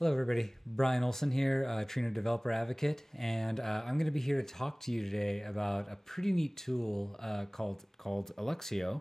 Hello, everybody. Brian Olsen here, uh, Trino Developer Advocate, and uh, I'm going to be here to talk to you today about a pretty neat tool uh, called called Alluxio.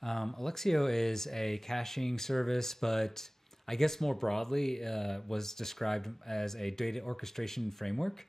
Um, Alluxio is a caching service, but I guess more broadly uh, was described as a data orchestration framework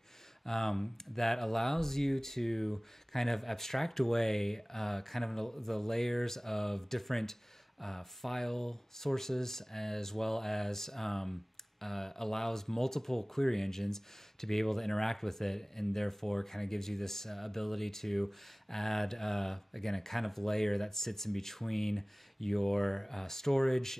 um, that allows you to kind of abstract away uh, kind of the layers of different uh, file sources as well as um, uh, allows multiple query engines to be able to interact with it and therefore kind of gives you this uh, ability to add uh, again a kind of layer that sits in between your uh, storage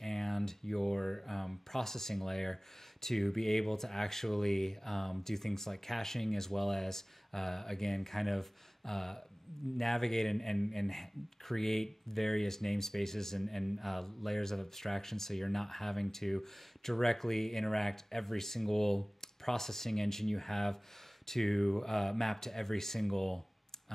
and your um, processing layer to be able to actually um, do things like caching as well as uh, again kind of uh, navigate and, and, and create various namespaces and, and uh, layers of abstraction so you're not having to directly interact every single processing engine you have to uh, map to every single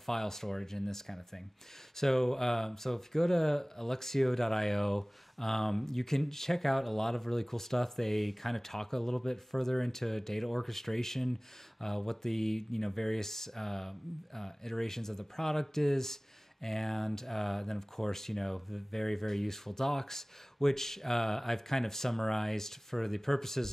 file storage and this kind of thing. So, um, so if you go to Alluxio.io, um, you can check out a lot of really cool stuff. They kind of talk a little bit further into data orchestration, uh, what the you know various uh, uh, iterations of the product is and uh, then of course you know the very very useful docs which uh, i've kind of summarized for the purposes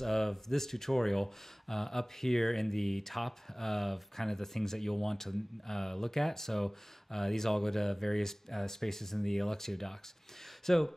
of this tutorial uh, up here in the top of kind of the things that you'll want to uh, look at. So uh, these all go to various uh, spaces in the alluxio docs. So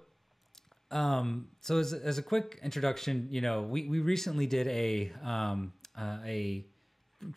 um, so as, as a quick introduction you know we, we recently did a um, a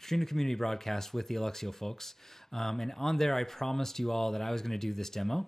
Trino Community broadcast with the Alluxio folks, um, and on there I promised you all that I was going to do this demo.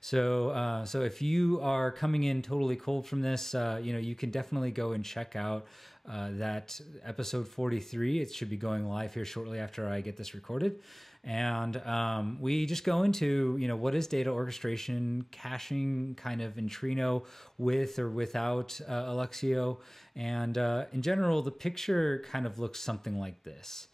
So, uh, so if you are coming in totally cold from this, uh, you know you can definitely go and check out uh, that episode 43. It should be going live here shortly after I get this recorded and um, we just go into you know what is data orchestration caching kind of in trino with or without uh, alluxio and uh, in general the picture kind of looks something like this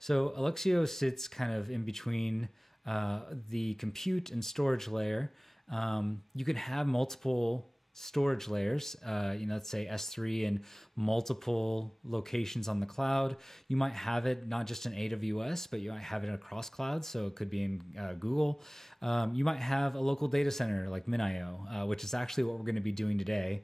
so alluxio sits kind of in between uh, the compute and storage layer. Um, you can have multiple storage layers, uh, you know, let's say S3 in multiple locations on the cloud. You might have it not just in AWS, but you might have it across clouds. So it could be in uh, Google. Um, you might have a local data center like MinIO, uh, which is actually what we're going to be doing today.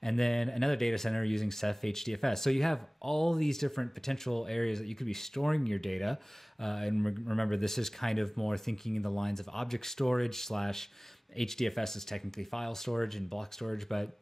And then another data center using Ceph HDFS. So you have all these different potential areas that you could be storing your data. Uh, and re- remember, this is kind of more thinking in the lines of object storage slash HDFS is technically file storage and block storage, but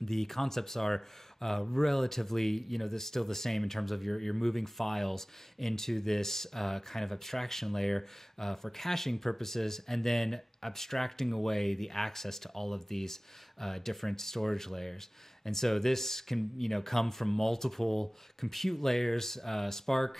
the concepts are uh, relatively, you know, this still the same in terms of you're, you're moving files into this uh, kind of abstraction layer uh, for caching purposes, and then abstracting away the access to all of these uh, different storage layers. And so this can, you know, come from multiple compute layers, uh, Spark,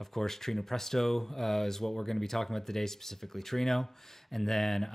of course, Trino Presto uh, is what we're going to be talking about today, specifically Trino, and then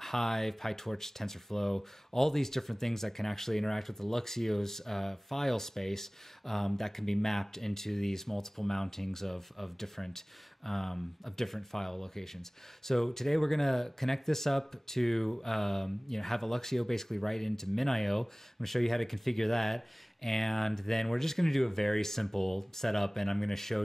Hive, PyTorch, TensorFlow, all these different things that can actually interact with Alluxio's uh, file space um, that can be mapped into these multiple mountings of, of different um, of different file locations. So today we're going to connect this up to um, you know have Alluxio basically write into MinIO. I'm going to show you how to configure that, and then we're just going to do a very simple setup and i'm going to show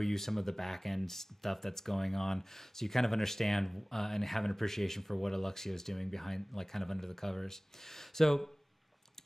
you some of the backend stuff that's going on so you kind of understand uh, and have an appreciation for what alluxio is doing behind like kind of under the covers so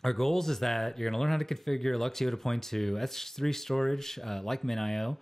our goals is that you're going to learn how to configure Luxio to point to s3 storage uh, like minio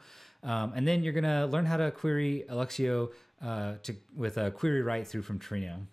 um, and then you're going to learn how to query alluxio uh, to with a query write through from trino.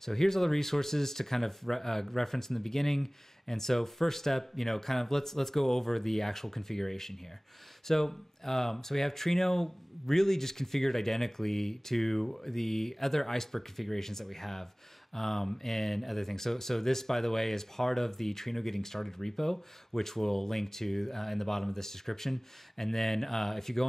So here's all the resources to kind of re- uh, reference in the beginning. And so first step, you know, kind of let's let's go over the actual configuration here. So um, so we have Trino really just configured identically to the other Iceberg configurations that we have um, and other things. So so this, by the way, is part of the Trino Getting Started repo, which we'll link to uh, in the bottom of this description. And then uh, if you go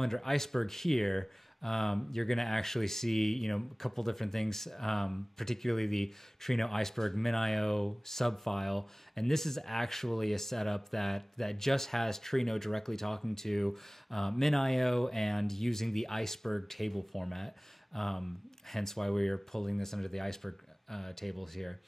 under Iceberg here um, you're going to actually see, you know, a couple different things, um, particularly the Trino Iceberg MinIO subfile. And this is actually a setup that that just has Trino directly talking to uh, MinIO and using the Iceberg table format. Um, hence why we are pulling this under the Iceberg uh, tables here.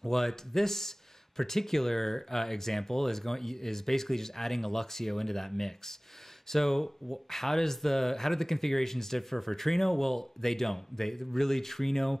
What this particular uh, example is going is basically just adding Alluxio into that mix. So how does the how do the configurations differ for Trino? Well, they don't. They really Trino.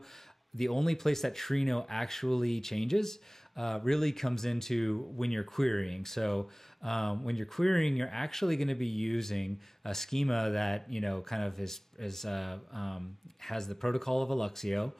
The only place that Trino actually changes uh, really comes into when you're querying. So um, when you're querying, you're actually going to be using a schema that you know kind of is is uh, um, has the protocol of Alluxio,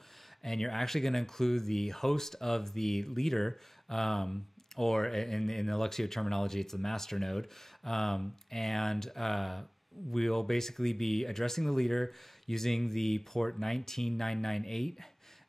and you're actually going to include the host of the leader. Um, or in, in Alluxio terminology, it's the master node. Um, and uh, we'll basically be addressing the leader using the port 19998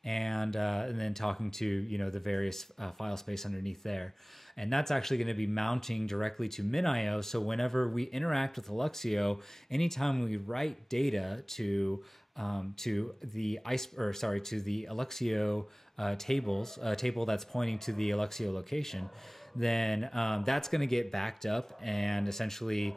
and uh, and then talking to you know the various uh, file space underneath there. And that's actually going to be mounting directly to MinIO. So whenever we interact with Alluxio, anytime we write data to um, to the ice or sorry to the Alluxio uh, tables, a table that's pointing to the Alluxio location, then um, that's going to get backed up and essentially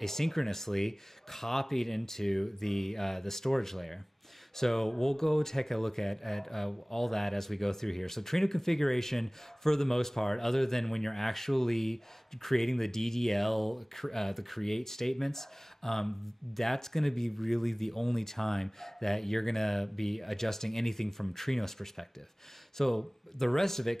asynchronously copied into the uh, the storage layer. So we'll go take a look at, at uh, all that as we go through here. So Trino configuration, for the most part, other than when you're actually creating the DDL, uh, the create statements, um, that's going to be really the only time that you're going to be adjusting anything from Trino's perspective. So the rest of it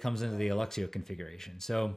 comes into the Alluxio configuration. So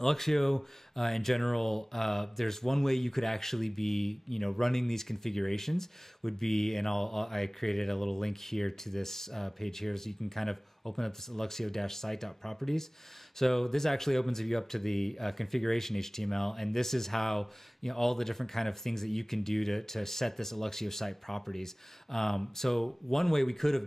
Alluxio, uh, in general, uh, there's one way you could actually be, you know, running these configurations would be, and I'll, i created a little link here to this uh, page here, so you can kind of open up this Alluxio-site.properties. So this actually opens you up to the uh, configuration HTML, and this is how you know all the different kind of things that you can do to to set this Alluxio site properties. Um, so one way we could have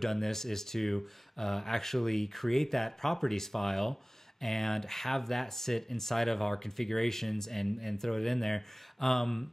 done this is to uh, actually create that properties file and have that sit inside of our configurations and and throw it in there. Um,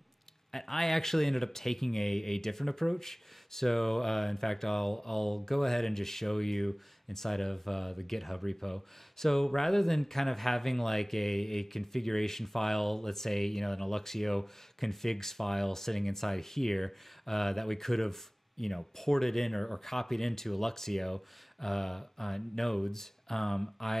and I actually ended up taking a, a different approach. So uh, in fact, I'll I'll go ahead and just show you inside of uh, the GitHub repo. So rather than kind of having like a, a configuration file, let's say you know an Alluxio configs file sitting inside here uh, that we could have you know ported in or, or copied into Alluxio, uh, uh, nodes, um, I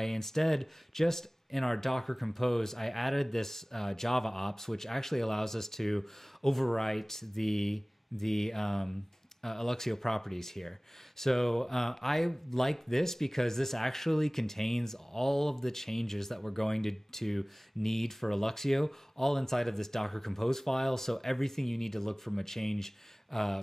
instead just in our Docker Compose, I added this uh, Java ops, which actually allows us to overwrite the the um, uh, Alluxio properties here. So uh, I like this because this actually contains all of the changes that we're going to, to need for Alluxio all inside of this Docker Compose file. So everything you need to look from a change uh,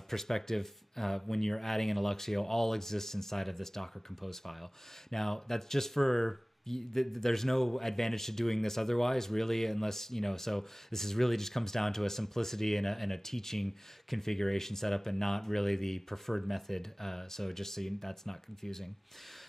perspective uh, when you're adding an Alluxio all exists inside of this Docker Compose file. Now that's just for there's no advantage to doing this otherwise really unless you know so this is really just comes down to a simplicity and a, and a teaching configuration setup and not really the preferred method uh, so just so you, that's not confusing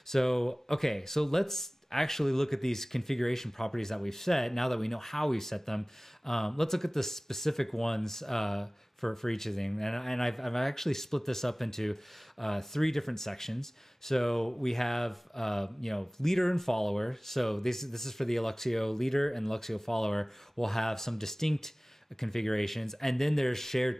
so okay so let's actually look at these configuration properties that we've set now that we know how we set them um, let's look at the specific ones uh, for, for each of them. And, and I've, I've actually split this up into uh, three different sections. So we have, uh, you know, leader and follower. So this, this is for the Alluxio leader and Alluxio follower will have some distinct configurations and then there's shared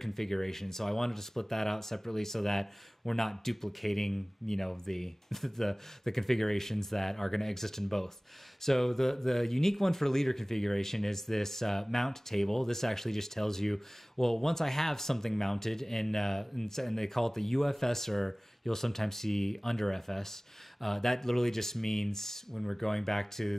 configurations. So I wanted to split that out separately so that we're not duplicating, you know, the the the configurations that are going to exist in both. So the the unique one for leader configuration is this uh, mount table. This actually just tells you, well, once I have something mounted, and uh, and, and they call it the UFS, or you'll sometimes see under FS. Uh, that literally just means when we're going back to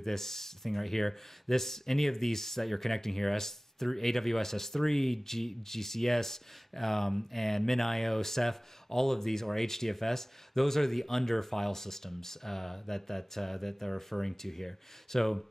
this thing right here, this any of these that you're connecting here, S three AWS S3, G, GCS, um, and MinIO, Ceph, all of these, or HDFS, those are the under file systems uh, that that uh, that they're referring to here. So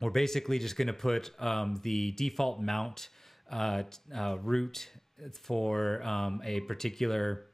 we're basically just going to put um, the default mount uh, uh, root for um, a particular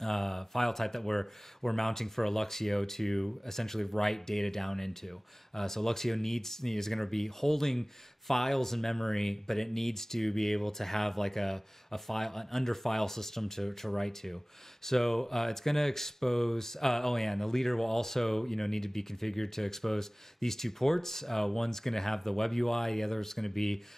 uh, file type that we're we're mounting for Alluxio to essentially write data down into. Uh, so Alluxio needs is going to be holding files in memory, but it needs to be able to have like a, a file an under file system to to write to. So uh, it's going to expose. Uh, oh yeah, and the leader will also you know need to be configured to expose these two ports. Uh, one's going to have the web UI, the other is going to be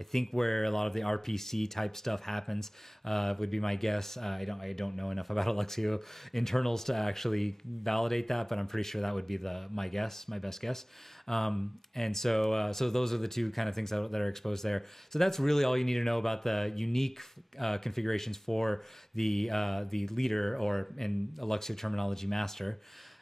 I think where a lot of the RPC type stuff happens. Uh, would be my guess. I don't I don't know enough about Alluxio internals to actually validate that, but I'm pretty sure that would be the my guess, my best guess. Um, and so, uh, so those are the two kind of things that, that, are exposed there. So that's really all you need to know about the unique uh, configurations for the uh, the leader or in Alluxio terminology master.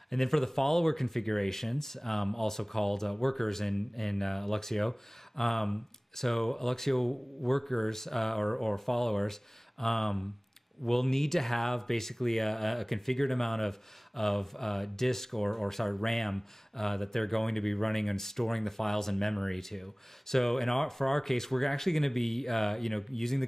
And then for the follower configurations, um, also called uh, workers in in uh, Alluxio, um, so Alluxio workers uh, or, or followers um, will need to have basically a, a configured amount of of uh, disk or, or sorry RAM uh, that they're going to be running and storing the files in memory to. So in our for our case, we're actually going to be uh, you know using the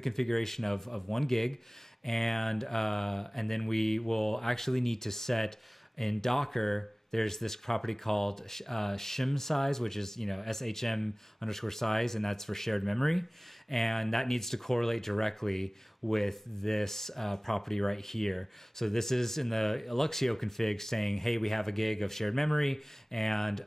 configuration of of one gig, and uh, and then we will actually need to set in Docker there's this property called uh, shim size, which is you know shm underscore size, and that's for shared memory, and that needs to correlate directly with this uh, property right here. So this is in the Alluxio config saying, hey, we have a gig of shared memory, and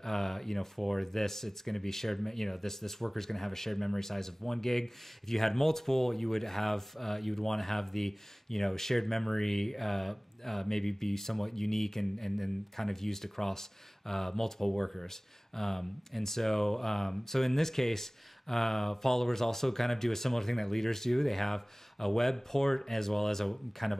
uh, you know for this it's going to be shared. You know this this worker is going to have a shared memory size of one gig. If you had multiple, you would have uh, you would want to have the you know shared memory uh, uh, maybe be somewhat unique and, and, and kind of used across uh, multiple workers. Um, and so, um, so in this case, uh, followers also kind of do a similar thing that leaders do. They have a web port as well as a kind of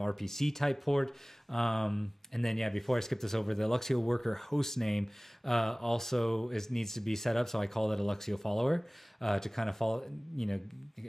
RPC type port. Um, and then, yeah, before I skip this over, the Alluxio worker host name uh, also is needs to be set up. So I call it Alluxio follower uh, to kind of follow, you know,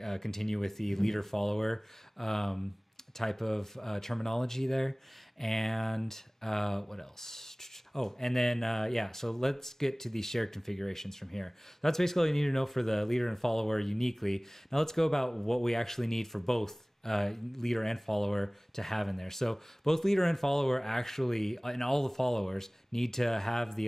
uh, continue with the leader follower um, type of uh, terminology there and uh, what else? Oh, and then uh, yeah, so let's get to the shared configurations from here. That's basically all you need to know for the leader and follower uniquely. Now let's go about what we actually need for both uh, leader and follower to have in there. So both leader and follower actually, and all the followers need to have the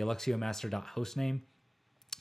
Alluxio master.hostname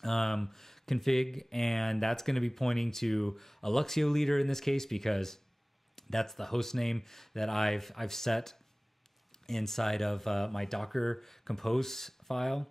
um, config, and that's going to be pointing to Alluxio leader in this case because that's the host name that I've I've set inside of uh, my Docker compose file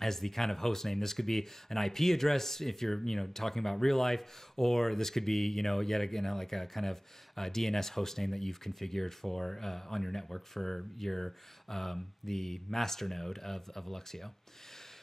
as the kind of host name. This could be an IP address if you're, you know, talking about real life, or this could be, you know, yet again like a kind of uh, DNS host name that you've configured for uh, on your network for your um, the master node of of Alluxio.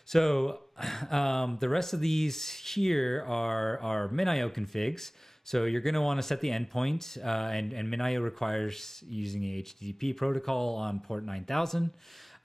So um, the rest of these here are are MinIO configs. So you're going to want to set the endpoint, uh, and, and MinIO requires using a HTTP protocol on port 9000.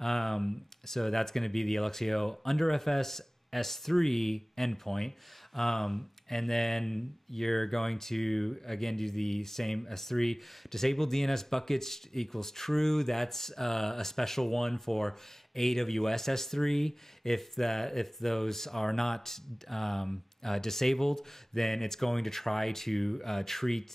Um, so that's going to be the Alluxio under FS S3 endpoint. Um, and then you're going to again do the same S3 disable DNS buckets equals true. That's uh, a special one for AWS S3. If that if those are not um, uh, disabled, then it's going to try to uh, treat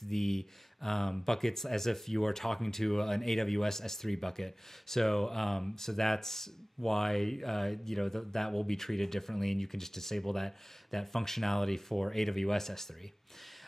the um, buckets as if you are talking to an AWS S3 bucket. So, um, so that's why uh, you know th- that will be treated differently, and you can just disable that that functionality for AWS S3.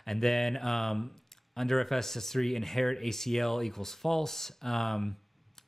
And then um, under FSS3, inherit ACL equals false. Um,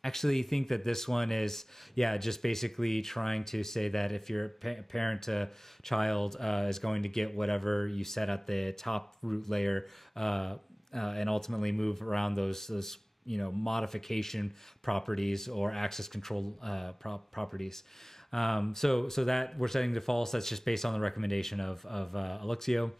actually think that this one is yeah just basically trying to say that if your pa- parent to child uh, is going to get whatever you set at the top root layer uh, uh, and ultimately move around those those you know modification properties or access control uh, pro- properties. Um, so so that we're setting to false that's just based on the recommendation of of uh, Alluxio.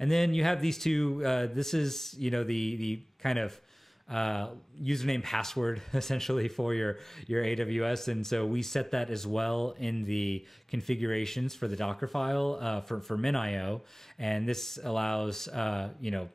And then you have these two uh, this is you know the the kind of uh, username password essentially for your your AWS, and so we set that as well in the configurations for the Docker file uh, for for MinIO, and this allows uh, you know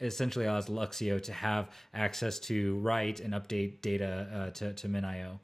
essentially allows Luxio to have access to write and update data uh, to to MinIO.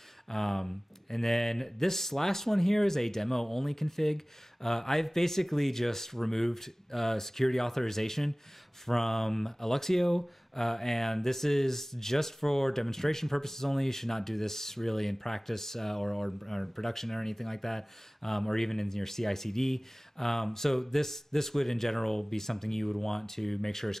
Um, and then this last one here is a demo only config. Uh, I've basically just removed uh, security authorization from Alluxio. Uh, and this is just for demonstration purposes only. You should not do this really in practice uh, or, or, or, production or anything like that, um, or even in your CI/CD. Um, so this this would in general be something you would want to make sure is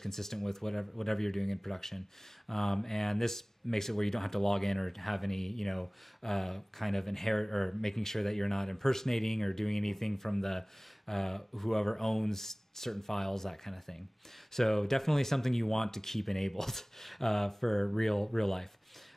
consistent with whatever whatever you're doing in production. Um, and this makes it where you don't have to log in or have any you know uh, kind of inherit or making sure that you're not impersonating or doing anything from the uh, whoever owns certain files, that kind of thing. So definitely something you want to keep enabled uh, for real real life.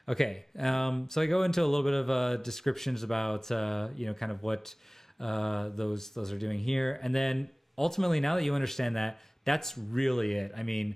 Okay, um, so I go into a little bit of uh, descriptions about uh, you know kind of what uh, those those are doing here, and then ultimately now that you understand that, that's really it. I mean,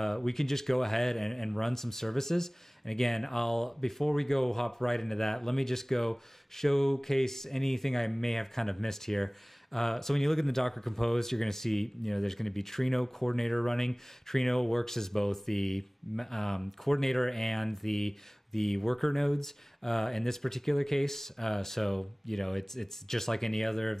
we can just go ahead and, and run some services. And again, I'll before we go hop right into that, let me just go showcase anything I may have kind of missed here. Uh, so when you look in the Docker Compose, you're going to see, you know, there's going to be Trino coordinator running. Trino works as both the um, coordinator and the the worker nodes uh, in this particular case. Uh, so you know, it's it's just like any other of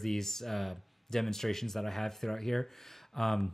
these uh, demonstrations that I have throughout here. Um,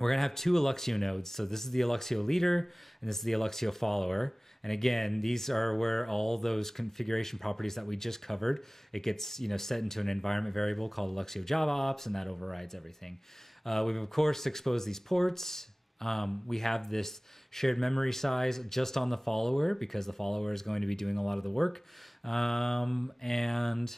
we're going to have two Alluxio nodes. So this is the Alluxio leader and this is the Alluxio follower. And again, these are where all those configuration properties that we just covered, it gets you know set into an environment variable called Alluxio Java Ops, and that overrides everything. Uh, we've of course exposed these ports. Um, we have this shared memory size just on the follower because the follower is going to be doing a lot of the work. Um, and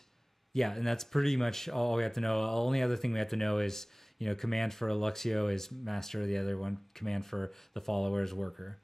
yeah, and that's pretty much all we have to know. The only other thing we have to know is you know command for Alluxio is master. The other one command for the follower is worker.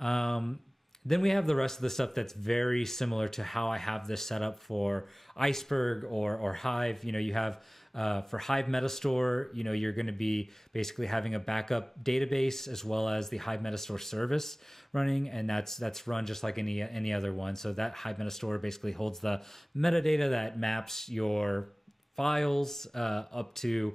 Um, then we have the rest of the stuff that's very similar to how I have this set up for Iceberg or or Hive. You know, you have uh, for Hive Metastore, you know, you're going to be basically having a backup database as well as the Hive Metastore service running, and that's that's run just like any any other one. So that Hive Metastore basically holds the metadata that maps your files uh, up to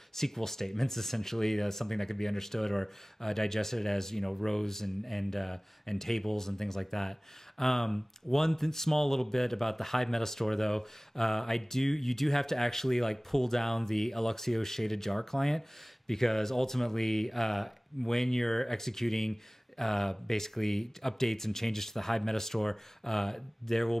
SQL statements, essentially uh, something that could be understood or uh, digested as you know rows and and uh, and tables and things like that. Um, one th- small little bit about the Hive Metastore, though, uh, I do you do have to actually like pull down the Alluxio shaded jar client because ultimately uh, when you're executing uh, basically updates and changes to the Hive Metastore, uh, there will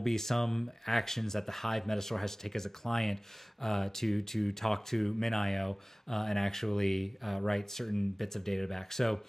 be some actions that the Hive Metastore has to take as a client uh, to to talk to MinIO uh, and actually uh, write certain bits of data back. So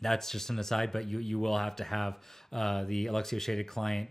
that's just an aside, but you you will have to have uh, the Alluxio shaded client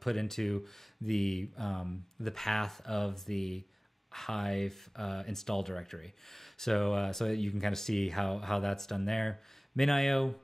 put into the um, the path of the Hive install directory. So so you can kind of see how how that's done there. MinIO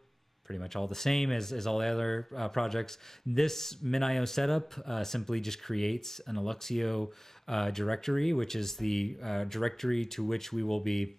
pretty much all the same as, as all the other uh, projects. This MinIO setup uh, simply just creates an Alluxio uh, directory, which is the uh, directory to which we will be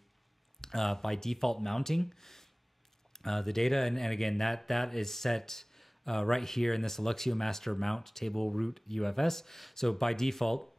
uh, by default mounting uh, the data. And, and, again, that that is set right here in this Alluxio master mount table root UFS. So by default,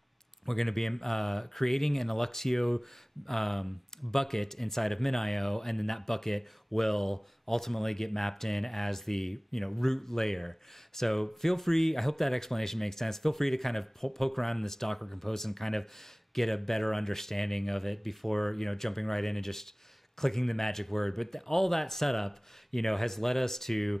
we're going to be uh, creating an Alluxio um, bucket inside of MinIO, and then that bucket will ultimately get mapped in as the you know root layer. So feel free. I hope that explanation makes sense. Feel free to kind of po- poke around in this Docker Compose and kind of get a better understanding of it before you know jumping right in and just clicking the magic word. But th- all that setup, you know, has led us to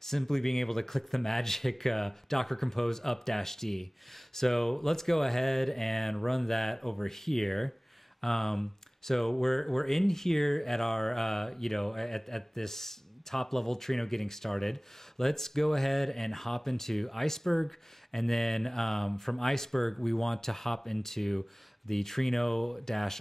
simply being able to click the magic uh, Docker Compose up dash D. So let's go ahead and run that over here. Um, so we're we're in here at our uh, you know at, at this top level Trino getting started. Let's go ahead and hop into Iceberg, and then um, from Iceberg we want to hop into the Trino dash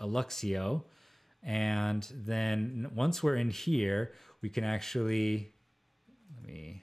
Alluxio. And then once we're in here, we can actually, let me,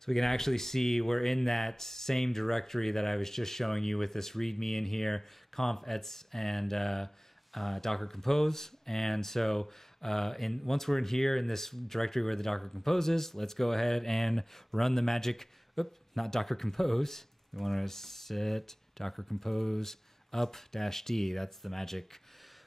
so we can actually see we're in that same directory that I was just showing you with this README in here, conf ets and uh, uh, Docker Compose. And so uh, and once we're in here in this directory where the Docker Compose is, let's go ahead and run the magic, oops, not Docker Compose. We want to set Docker Compose up dash D. That's the magic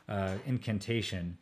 uh, incantation.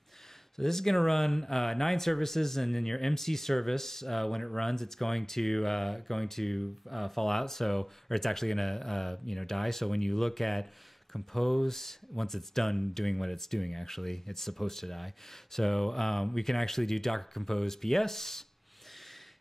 So this is going to run uh, nine services, and then your MC service, uh, when it runs, it's going to uh, going to uh, fall out. So, or it's actually going to uh, you know die. So when you look at compose once it's done doing what it's doing actually it's supposed to die so um, we can actually do docker compose ps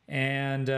and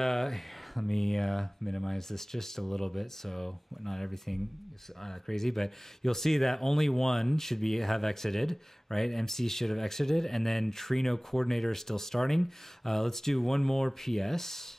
let me uh, minimize this just a little bit so not everything is uh, crazy, but you'll see that only one should be have exited, right? MC should have exited, and then Trino coordinator is still starting. Uh, let's do one more PS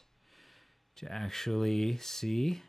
to actually see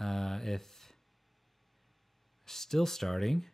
uh, if still starting.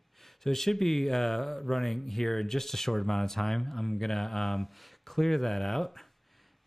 So it should be uh, running here in just a short amount of time. I'm gonna um, clear that out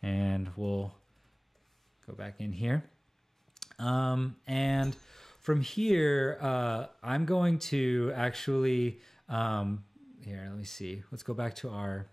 and we'll go back in here. Um, and from here, uh, I'm going to actually, um, here, let me see. Let's go back to our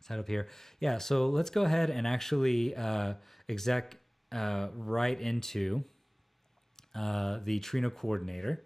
setup here. Yeah, so let's go ahead and actually uh, exec uh, right into uh, the Trino coordinator.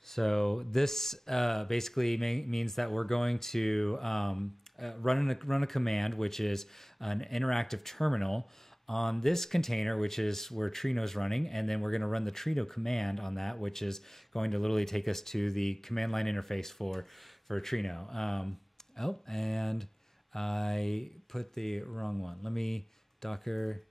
So this uh, basically may, means that we're going to um, uh, run, a, run a command, which is an interactive terminal on this container, which is where Trino's running, and then we're going to run the Trino command on that, which is going to literally take us to the command line interface for for Trino. Um, oh, and I put the wrong one. Let me Docker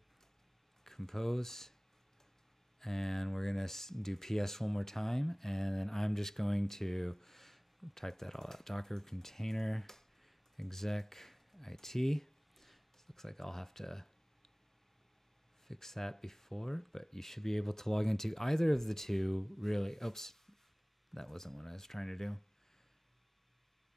compose, and we're going to do PS one more time, and then I'm just going to type that all out. Docker container exec it. This looks like I'll have to fix that before, but you should be able to log into either of the two really. Oops, that wasn't what I was trying to do.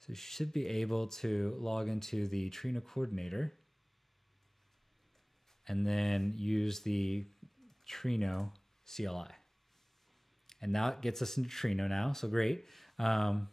So you should be able to log into the Trino coordinator and then use the Trino CLI. And now it gets us into Trino now, so great. Um,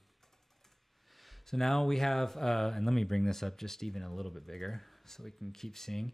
so now we have, uh, and let me bring this up just even a little bit bigger so we can keep seeing.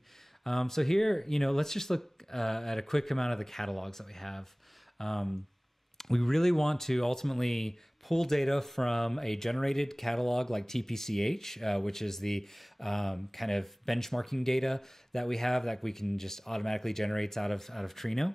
Um, so here, you know, let's just look uh, at a quick amount of the catalogs that we have. Um, we really want to ultimately pull data from a generated catalog like TPCH, uh, which is the um, kind of benchmarking data that we have that we can just automatically generates out of out of Trino,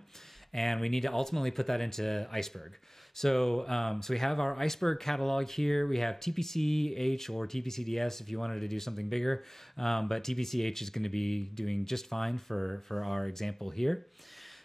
and we need to ultimately put that into Iceberg. So, um, so we have our iceberg catalog here. We have TPCH or TPCDS if you wanted to do something bigger, um, but TPCH is going to be doing just fine for for our example here.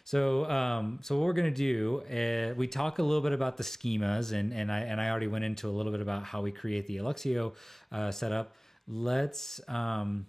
So, um, so what we're going to do, uh, we talk a little bit about the schemas, and and I and I already went into a little bit about how we create the Alluxio uh, setup. Let's um,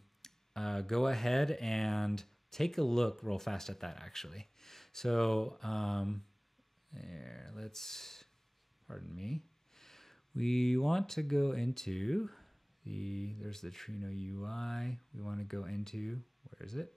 uh, go ahead and take a look real fast at that actually. So. Um, there, let's, pardon me. We want to go into the, there's the Trino UI. We want to go into, where is it?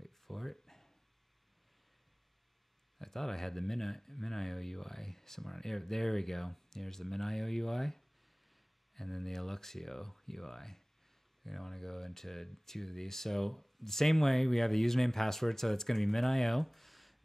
Wait for it. I thought I had the Min, MinIO UI somewhere here. There we go. Here's the MinIO UI and then the Alluxio UI. We don't want to go into two of these. So the same way we have the username password. So it's going to be MinIO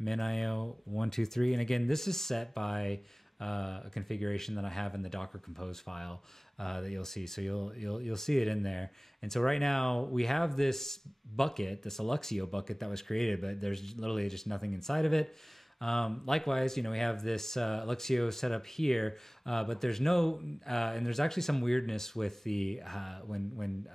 minio123. And again, this is set by uh, a configuration that I have in the Docker Compose file uh, that you'll see. So you'll you'll you'll see it in there. And so right now we have this bucket, this Alluxio bucket that was created, but there's literally just nothing inside of it. Um, likewise, you know, we have this uh, Alluxio set up here, uh, but there's no, uh, and there's actually some weirdness with the uh, when when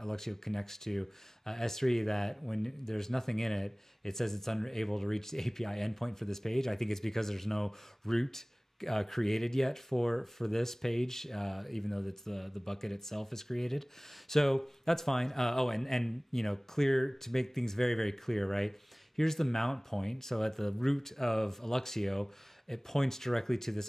Alluxio connects to uh, S3 that when there's nothing in it, it says it's unable to reach the API endpoint for this page. I think it's because there's no root uh, created yet for for this page, uh, even though it's the the bucket itself is created. So that's fine. Uh, oh, and and you know, clear to make things very very clear, right? here's the mount point. So at the root of Alluxio, it points directly to this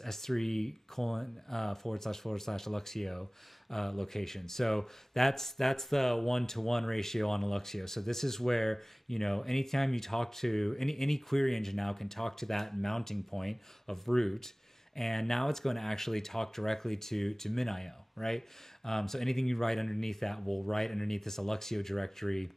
S3 colon uh, forward slash forward slash Alluxio uh, location. So that's that's the one to one ratio on Alluxio. So this is where you know anytime you talk to any any query engine now can talk to that mounting point of root, and now it's going to actually talk directly to to MinIO, right? Um, so anything you write underneath that will write underneath this Alluxio directory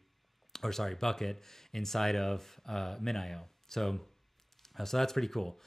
or sorry, bucket inside of uh, MinIO. So, uh, so that's pretty cool.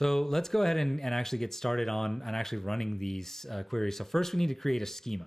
So let's go ahead and, and actually get started on, on actually running these uh, queries. So first we need to create a schema.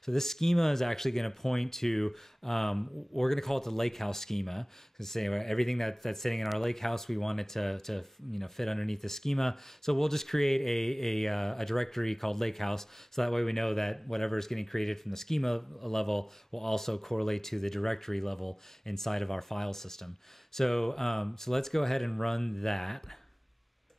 So this schema is actually going to point to, um, we're going to call it the lakehouse schema. To say everything that, that's sitting in our lakehouse, we want it to, to you know fit underneath the schema. So we'll just create a, a, uh, a directory called lakehouse. So that way we know that whatever is getting created from the schema level will also correlate to the directory level inside of our file system. So, um, so let's go ahead and run that.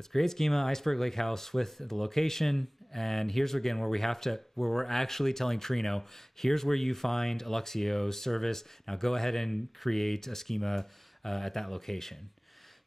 Let's create schema, iceberg lakehouse with the location and here's again where we have to, where we're actually telling Trino, here's where you find Alluxio's service. Now go ahead and create a schema uh, at that location.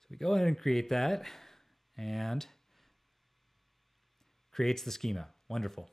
So we go ahead and create that and creates the schema. Wonderful.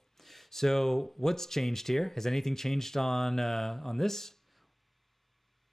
So what's changed here? Has anything changed on uh, on this?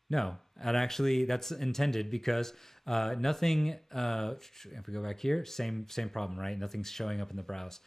No, and actually that's intended because uh, nothing. Uh, if we go back here, same same problem, right? Nothing's showing up in the browse.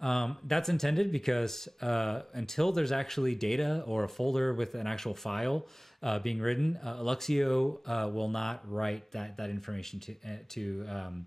Um, that's intended because uh, until there's actually data or a folder with an actual file uh, being written, uh, Alluxio uh, will not write that that information to uh, to um,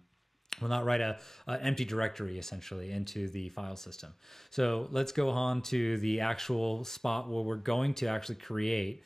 will not write a, empty directory essentially into the file system. So let's go on to the actual spot where we're going to actually create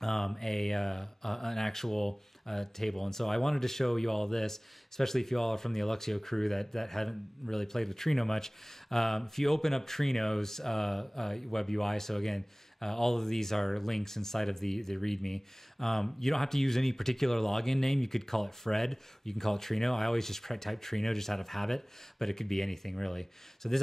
um, a uh, an actual uh, table. And so I wanted to show you all this, especially if you all are from the Alluxio crew that that haven't really played with Trino much. Um, if you open up Trino's uh, uh web UI, so again, uh, all of these are links inside of the the README. Um, you don't have to use any particular login name. You could call it Fred. You can call it Trino. I always just type Trino just out of habit, but it could be anything really. So this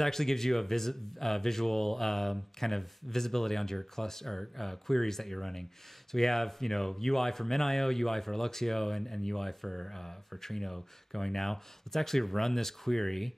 actually gives you a vis- uh, visual um, kind of visibility onto your cluster or uh, queries that you're running. So we have you know UI for MinIO, UI for Alluxio, and, and UI for uh, for Trino going now. Let's actually run this query.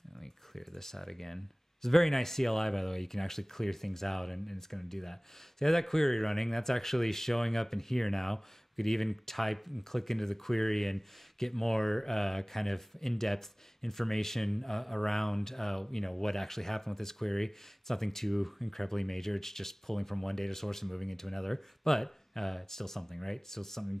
Let me clear this out again. It's a very nice CLI, by the way. You can actually clear things out and, and it's going to do that. So you have that query running. That's actually showing up in here now. We could even type and click into the query and get more uh, kind of in-depth information uh, around, uh, you know, what actually happened with this query. It's nothing too incredibly major. It's just pulling from one data source and moving into another, but uh, it's still something, right? Still something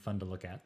fun to look at.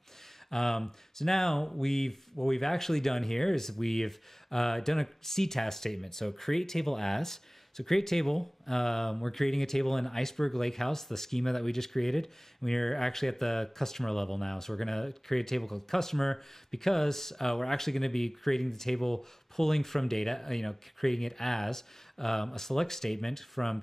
Um, so now we've what we've actually done here is we've uh, done a CTAS statement. So create table as. So create table. Um, we're creating a table in Iceberg Lakehouse, the schema that we just created. We're actually at the customer level now. So we're going to create a table called customer because uh, we're actually going to be creating the table pulling from data, uh, you know, creating it as um, a select statement from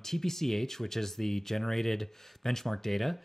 TPCH, which is the generated benchmark data,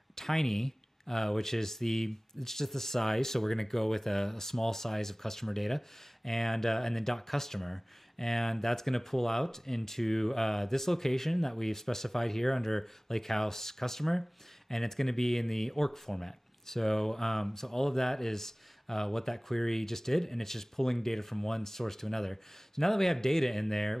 tiny, uh, which is the it's just the size. So we're going to go with a, a, small size of customer data, and uh, and then dot customer, and that's going to pull out into uh, this location that we've specified here under Lakehouse customer, and it's going to be in the ORC format. So um, so all of that is. Uh, what that query just did, and it's just pulling data from one source to another. So now that we have data in there,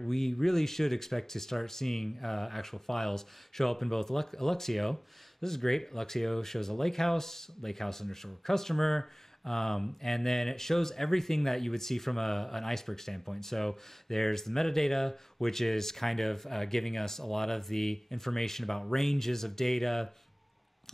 we really should expect to start seeing uh, actual files show up in both Alluxio this is great. Luxio shows a lake house, lake house underscore customer. Um, and then it shows everything that you would see from a, an iceberg standpoint. So there's the metadata, which is kind of uh, giving us a lot of the information about ranges of data,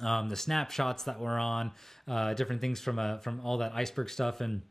um, the snapshots that we're on, uh, different things from a, from all that iceberg stuff. And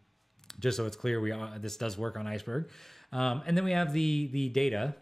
just so it's clear, we are, this does work on iceberg. Um, and then we have the the data,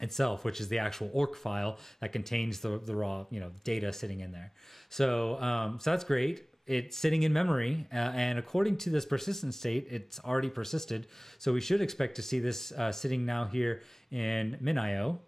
itself, which is the actual ORC file that contains the, the raw you know data sitting in there. So um, so that's great. It's sitting in memory, uh, and according to this persistent state, it's already persisted. So we should expect to see this uh, sitting now here in MinIO.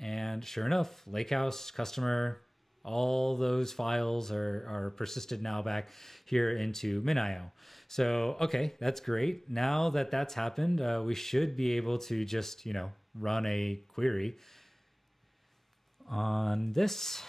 And sure enough, Lakehouse customer, all those files are, are persisted now back here into MinIO. So, okay, that's great. Now that that's happened, uh, we should be able to just, you know, run a query on this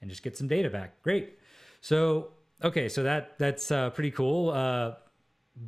and just get some data back. Great. So, okay, so that that's uh, pretty cool. Uh,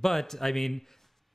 but I mean,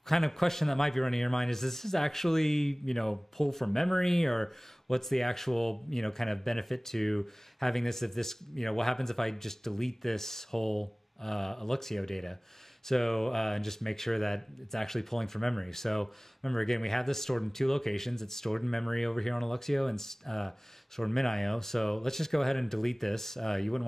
kind of question that might be running in your mind is this is actually, you know, pull from memory or what's the actual, you know, kind of benefit to having this if this, you know, what happens if I just delete this whole uh, Alluxio data? So, uh, and just make sure that it's actually pulling from memory. So remember, again, we have this stored in two locations. It's stored in memory over here on Alluxio and uh, stored in MinIO. So let's just go ahead and delete this. Uh, you wouldn't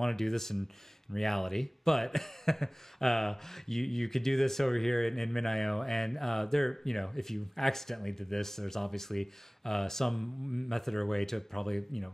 want to do this in, in reality, but uh, you, you could do this over here in, in MinIO. And uh, there, you know, if you accidentally did this, there's obviously uh, some method or way to probably, you know,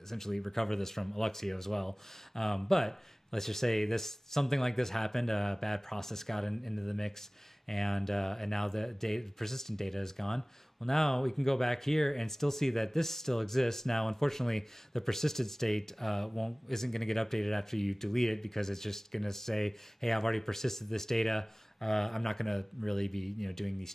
essentially recover this from Alluxio as well. Um, but let's just say this something like this happened a bad process got in, into the mix and uh, and now the data, persistent data is gone. Well now we can go back here and still see that this still exists. Now unfortunately the persistent state uh, won't isn't going to get updated after you delete it because it's just going to say hey i've already persisted this data. Uh, i'm not going to really be you know doing these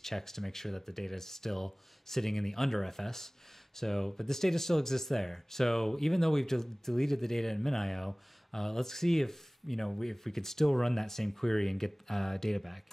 checks to make sure that the data is still sitting in the under fs so but this data still exists there. So even though we've de- deleted the data in minio uh, let's see if you know if we could still run that same query and get uh, data back.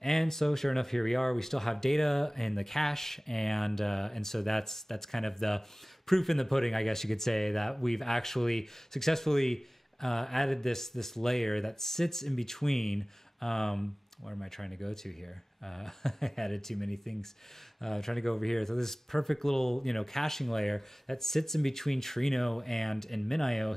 And so, sure enough, here we are. We still have data in the cache, and uh, and so that's that's kind of the proof in the pudding, I guess you could say, that we've actually successfully uh, added this this layer that sits in between. Um, where am I trying to go to here? Uh, I added too many things. Uh, trying to go over here. So this perfect little you know caching layer that sits in between Trino and and MinIO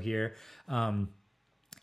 here. Um,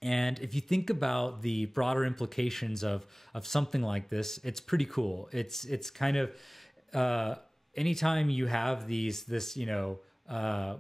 and if you think about the broader implications of of something like this, it's pretty cool. It's it's kind of uh, anytime you have these this you know uh,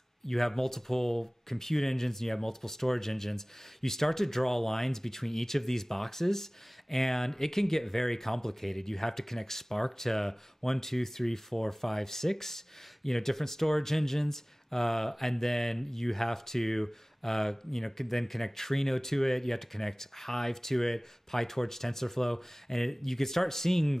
you have multiple compute engines and you have multiple storage engines, you start to draw lines between each of these boxes, and it can get very complicated. You have to connect Spark to one, two, three, four, five, six, you know, different storage engines, uh, and then you have to uh, you know, then connect Trino to it. You have to connect Hive to it, PyTorch, TensorFlow, and it, you could start seeing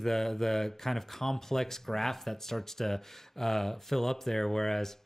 the the kind of complex graph that starts to uh, fill up there. Whereas,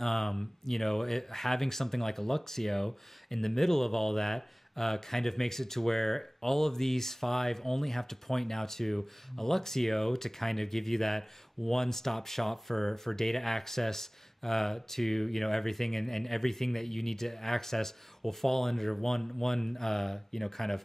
um, you know, it, having something like Alluxio in the middle of all that. Uh, kind of makes it to where all of these five only have to point now to Alluxio to kind of give you that one-stop shop for for data access uh, to you know everything and, and everything that you need to access will fall under one one uh, you know kind of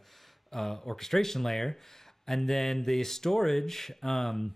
uh, orchestration layer. And then the storage um,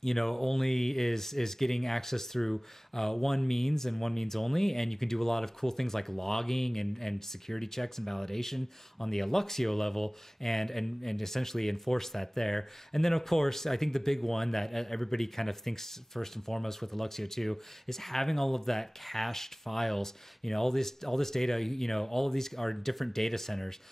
you know only is is getting access through uh, one means and one means only and you can do a lot of cool things like logging and and security checks and validation on the Alluxio level and and and essentially enforce that there. And then of course I think the big one that everybody kind of thinks first and foremost with Alluxio 2 is having all of that cached files you know all this all this data you know all of these are different data centers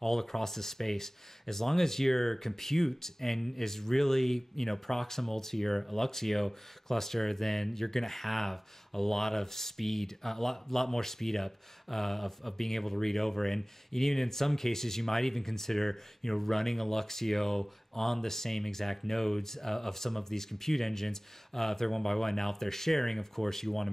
all across the space. As long as your compute and is really you know proximal to your Alluxio cluster, then you're going to have a lot of speed, a lot, lot more speed up uh, of, of being able to read over. And, even in some cases, you might even consider, you know, running Alluxio on the same exact nodes uh, of some of these compute engines uh, if they're one by one. Now, if they're sharing, of course, you want to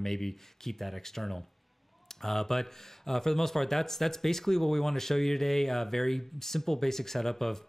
maybe keep that external. Uh, but uh, for the most part, that's that's basically what we want to show you today. A very simple, basic setup of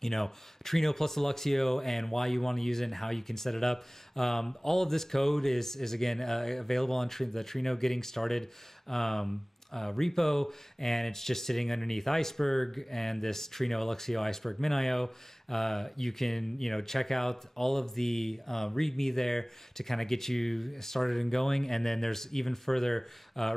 you know, Trino plus Alluxio and why you want to use it and how you can set it up. Um, all of this code is is again uh, available on the Trino Getting Started um, uh, repo, and it's just sitting underneath Iceberg and this Trino Alluxio Iceberg MinIO. Uh, you can you know check out all of the uh, README there to kind of get you started and going, and then there's even further uh,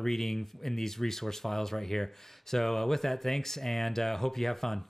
reading in these resource files right here. So uh, with that, thanks, and uh, hope you have fun.